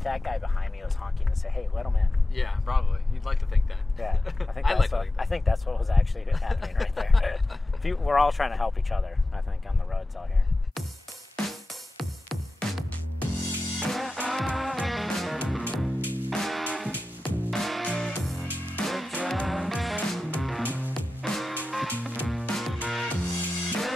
that guy behind me was honking to say, "Hey, let him in." Yeah, probably. You'd like to think that. Yeah, I think I that's like to what, think I think that's what was actually happening right there. If you- we're all trying to help each other. I think on the roads out here.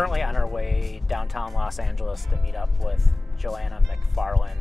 Currently on our way downtown Los Angeles to meet up with Joanna McFarland.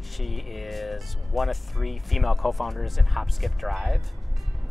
She is one of three female co-founders in Hop Skip Drive.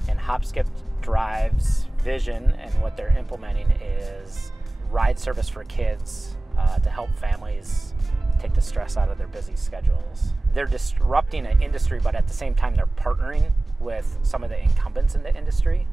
And Hop Skip Drive's vision and what they're implementing is ride service for kids uh, to help families take the stress out of their busy schedules. They're disrupting an industry, but at the same time, they're partnering with some of the incumbents in the industry.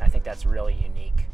I think that's really unique.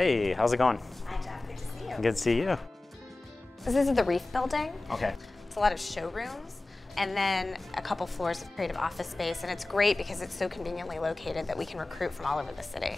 Hey, how's it going? Hi, Jeff. Good to see you. Good to see you. This is the Reef Building. Okay. It's a lot of showrooms and then a couple floors of creative office space. And it's great because it's so conveniently located that we can recruit from all over the city.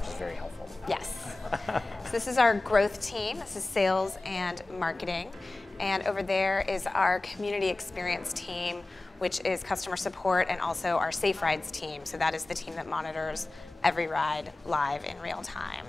Which is very helpful. Yes. so this is our growth team. This is sales and marketing. And over there is our community experience team, which is customer support and also our Safe Rides team. So that is the team that monitors every ride live in real time.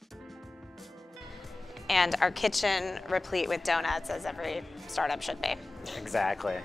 And our kitchen replete with donuts as every startup should be. Exactly.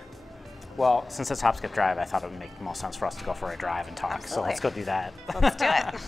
Well, since it's Hop Skip Drive, I thought it would make the most sense for us to go for a drive and talk. So let's go do that. Let's do it.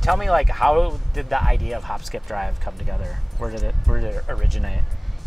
Tell me, like, how did the idea of Hop Skip Drive come together? Where did it Where did it originate?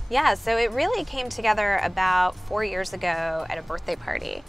Yeah, so it really came together about four years ago at a birthday party.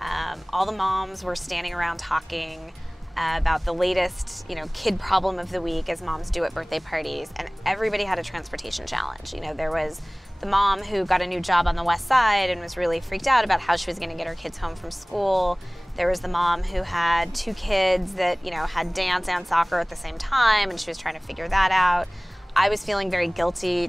Um, all the moms were standing around talking uh, about the latest, you know, kid problem of the week, as moms do at birthday parties, and everybody had a transportation challenge. You know, there was the mom who got a new job on the west side and was really freaked out about how she was going to get her kids home from school. There was the mom who had two kids that, you know, had dance and soccer at the same time, and she was trying to figure that out. I was feeling very guilty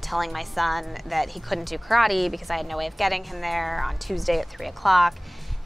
telling my son that he couldn't do karate because I had no way of getting him there on Tuesday at three o'clock.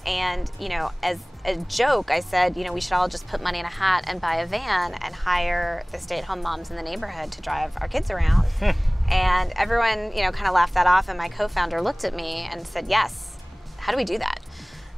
And, you know, as a joke, I said, you know, we should all just put money in a hat and buy a van and hire the stay at home moms in the neighborhood to drive our kids around. and everyone, you know, kind of laughed that off. And my co founder looked at me and said, yes, how do we do that?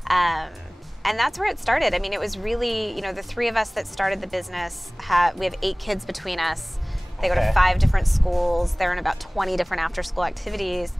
Um, and that's where it started. I mean, it was really, you know, the three of us that started the business, have, we have eight kids between us. They go to five different schools. They're in about 20 different after school activities.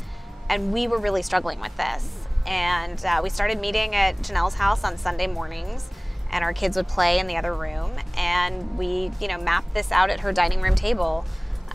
And we were really struggling with this. And uh, we started meeting at Janelle's house on Sunday mornings. And our kids would play in the other room. And we, you know, mapped this out at her dining room table,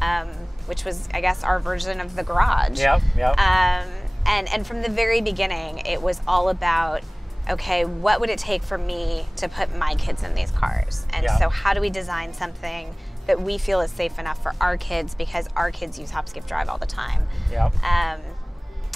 um, which was, I guess, our version of the garage. Yep, yep. Um, and, and from the very beginning, it was all about okay, what would it take for me to put my kids in these cars? And Yeah. so, how do we design something that we feel is safe enough for our kids because our kids use Hop Skip Drive all the time? Yep. Um,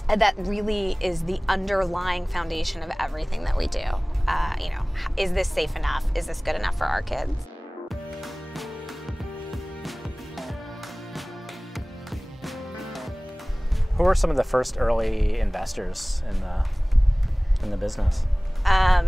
and that really is the underlying foundation of everything that we do. Uh, you know, is this safe enough? Is this good enough for our kids? Who were some of the first early investors in the in the business? Um,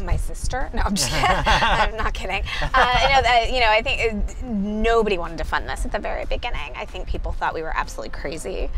my sister? No, I'm just kidding. I'm not kidding. Uh, you, know, that- you know, I think uh, nobody wanted to fund this at the very beginning. I think people thought we were absolutely crazy.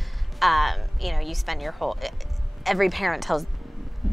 Um, you know, you spend your whole, every parent tells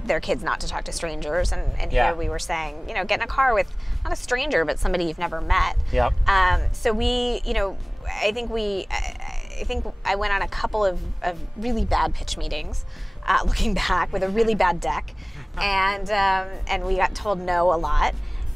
their kids not to talk to strangers, and, and Yeah. here we were saying, you know, get in a car with not a stranger, but somebody you've never met. Yep. Um, so we, you know, I think we, I, I think I went on a couple of, of really bad pitch meetings, uh, looking back with a really bad deck, and um, and we got told no a lot.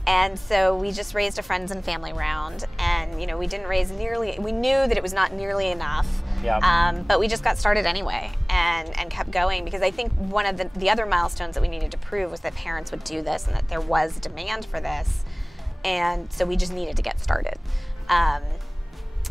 And so we just raised a friends and family round, and you know we didn't raise nearly. We knew that it was not nearly enough, Yep. um, but we just got started anyway, and and kept going because I think one of the the other milestones that we needed to prove was that parents would do this and that there was demand for this, and so we just needed to get started. Um,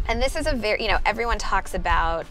and this is a very you know everyone talks about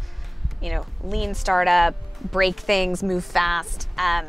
you know lean startup, break things, move fast, um,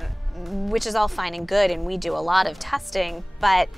which is all fine and good, and we do a lot of testing, but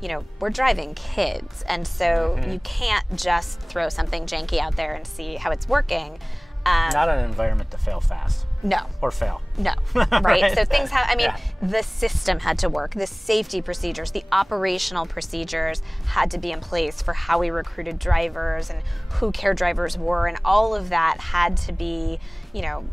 you know, we're driving kids, and so you can't just throw something janky out there and see how it's working. Um, Not an environment to fail fast no, or fail. no, right? Right. So things have, I mean, Yeah. the system had to work, the safety procedures, the operational procedures had to be in place for how we recruited drivers and who care drivers were, and all of that had to be, you know,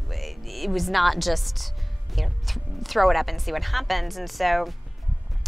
it was not just, you know, th- throw it up and see what happens. And so,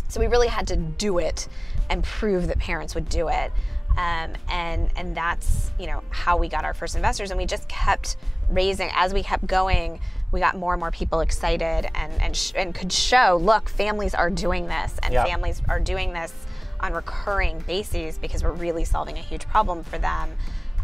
so we really had to do it and prove that parents would do it. Um, and and that's you know how we got our first investors, and we just kept raising as we kept going. We got more and more people excited and and sh- and could show, look, families are doing this, and Yep. families are doing this on recurring bases because we're really solving a huge problem for them.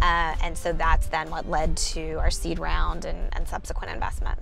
Uh, and so that's then what led to our seed round and, and subsequent investment.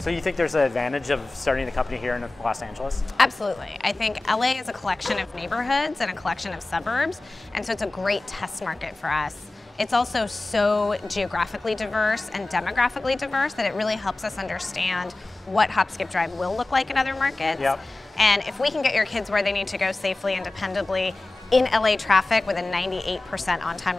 So you think there's an advantage of starting the company here in Los Angeles? Absolutely. I think LA is a collection of neighborhoods and a collection of suburbs, and so it's a great test market for us. It's also so geographically diverse and demographically diverse that it really helps us understand what Hop Skip Drive will look like in other markets. Yep. And if we can get your kids where they need to go safely and dependably in LA traffic with a 98% on time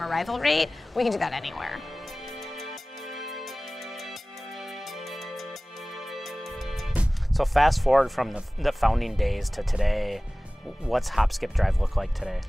arrival rate, we can do that anywhere. So fast forward from the, the founding days to today, what's Hop Skip Drive look like today?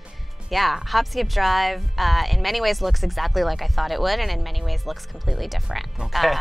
Yeah, Hop Skip Drive uh, in many ways looks exactly like I thought it would, and in many ways looks completely different. Um, Okay.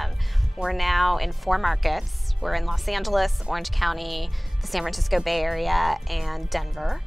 we're now in four markets. We're in Los Angeles, Orange County, the San Francisco Bay Area, and Denver.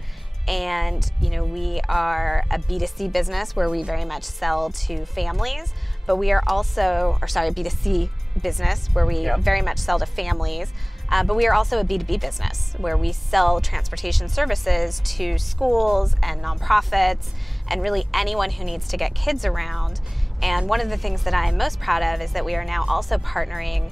And you know, we are a B2C business where we very much sell to families, but we are also, or sorry, a B2C business where we Yep. very much sell to families. Uh, but we are also a B2B business where we sell transportation services to schools and nonprofits and really anyone who needs to get kids around. And one of the things that I am most proud of is that we are now also partnering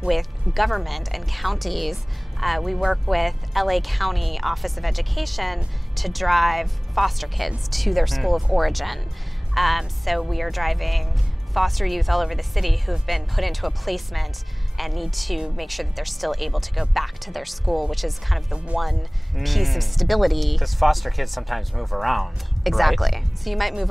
with government and counties. Uh, we work with LA County Office of Education to drive foster kids to their school of origin. Um, so we are driving foster youth all over the city who've been put into a placement and need to make sure that they're still able to go back to their school, which is kind of the one piece of stability. Because foster kids sometimes move around. right? Exactly. So you might move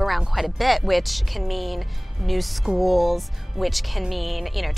around quite a bit, which can mean new schools, which can mean you know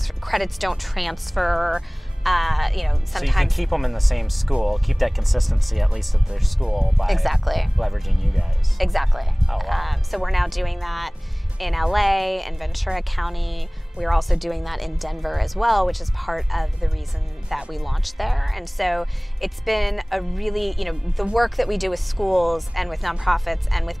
credits don't transfer. Uh, you know sometimes. So you can keep them in the same school, keep that consistency at least at their school by Exactly. leveraging you guys. Exactly. Oh, wow. Um, so we're now doing that in LA and Ventura County. We're also doing that in Denver as well, which is part of the reason that we launched there. And so it's been a really, you know, the work that we do with schools and with nonprofits and with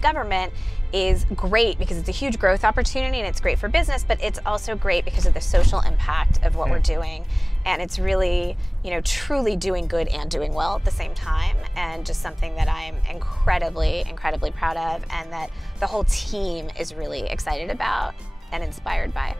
government is great because it's a huge growth opportunity and it's great for business, but it's also great because of the social impact of what we're hmm. doing. And it's really, you know, truly doing good and doing well at the same time. And just something that I'm incredibly, incredibly proud of and that the whole team is really excited about and inspired by.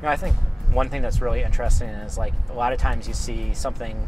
You know, I think one thing that's really interesting is like a lot of times you see something,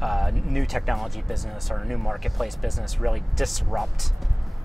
uh, new technology business or a new marketplace business really disrupt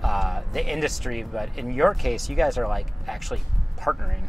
uh, the industry. But in your case, you guys are like actually partnering.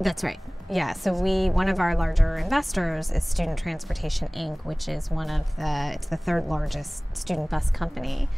That's right. Yeah. So we one of our larger investors is Student Transportation Inc., which is one of the it's the third largest student bus company,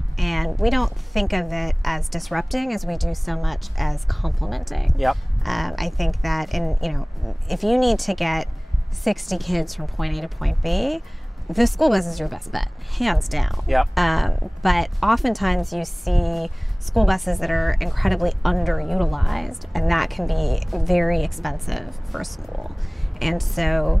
and we don't think of it as disrupting as we do so much as complementing. Yep. Um, I think that in you know if you need to get 60 kids from point A to point B, the school bus is your best bet, hands down. Yep. Um, but oftentimes you see school buses that are incredibly underutilized, and that can be very expensive for a school. And so,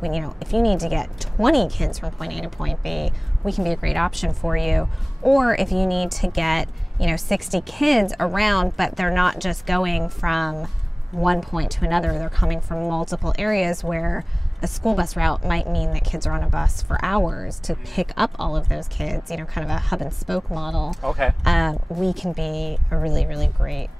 when you know, if you need to get 20 kids from point A to point B, we can be a great option for you. Or if you need to get, you know, 60 kids around, but they're not just going from one point to another, they're coming from multiple areas where a school bus route might mean that kids are on a bus for hours to pick up all of those kids, you know, kind of a hub and spoke model. Okay. Um, we can be a really, really great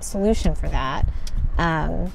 solution for that. Um,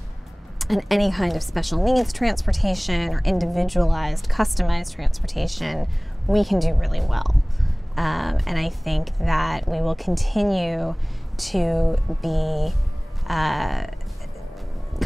and any kind of special needs transportation or individualized, customized transportation, we can do really well. Um, and I think that we will continue to be uh,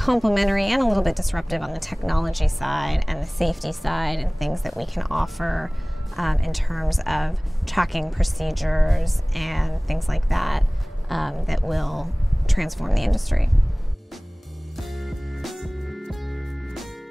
complementary and a little bit disruptive on the technology side and the safety side and things that we can offer um, in terms of tracking procedures and things like that um, that will transform the industry.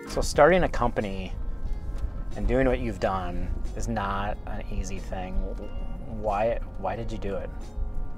So starting a company and doing what you've done is not an easy thing. Why why did you do it?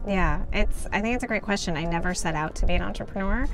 Yeah, it's I think it's a great question. I never set out to be an entrepreneur,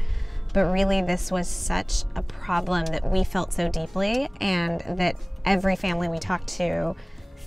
but really this was such a problem that we felt so deeply and that every family we talked to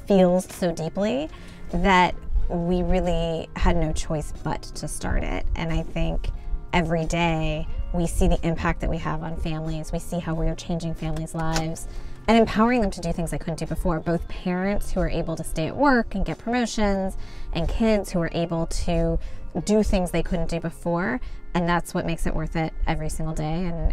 feels so deeply that we really had no choice but to start it. And I think every day we see the impact that we have on families. We see how we are changing families' lives and empowering them to do things they couldn't do before. Both parents who are able to stay at work and get promotions, and kids who are able to do things they couldn't do before. And that's what makes it worth it every single day and,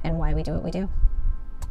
and why we do what we do.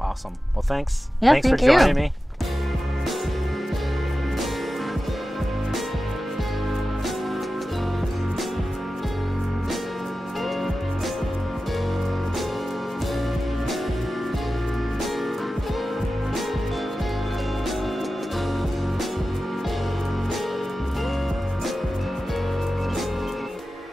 Awesome. Well, thanks. Yeah, thanks thank for you. joining me.